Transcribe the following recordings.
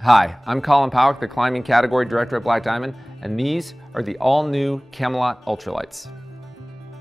Hi, I'm Colin Powick, the climbing category director at Black Diamond, and these are the all-new Camalot Ultralights.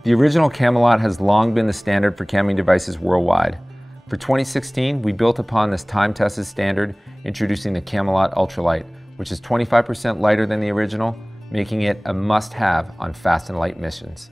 The original Camalot has long been the standard for camming devices worldwide. For 2016, we built upon this time-tested standard, introducing the Camalot Ultralight, which is 25% lighter than the original, making it a must-have on fast and light missions.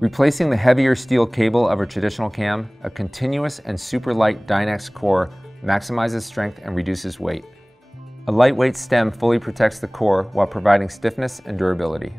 Replacing the heavier steel cable of a traditional cam, a continuous and super light Dynex core maximizes strength and reduces weight. A lightweight stem fully protects the core while providing stiffness and durability.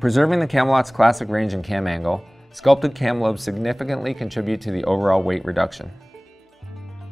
Preserving the Camalot's classic range and cam angle, sculpted cam lobes significantly contribute to the overall weight reduction.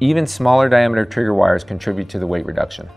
Even smaller diameter trigger wires contribute to the weight reduction.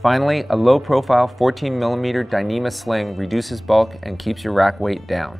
Finally, a low-profile 14mm Dyneema sling reduces bulk and keeps your rack weight down.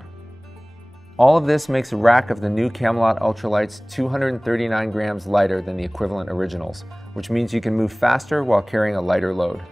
All of this makes a rack of the new Camalot Ultralights 239 grams lighter than the equivalent originals, which means you can move faster while carrying a lighter load.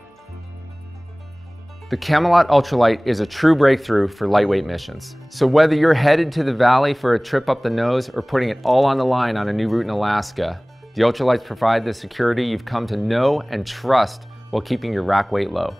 The Camalot Ultralight is a true breakthrough for lightweight missions. So whether you're headed to the valley for a trip up the nose or putting it all on the line on a new route in Alaska, the Ultralights provide the security you've come to know and trust while keeping your rack weight low.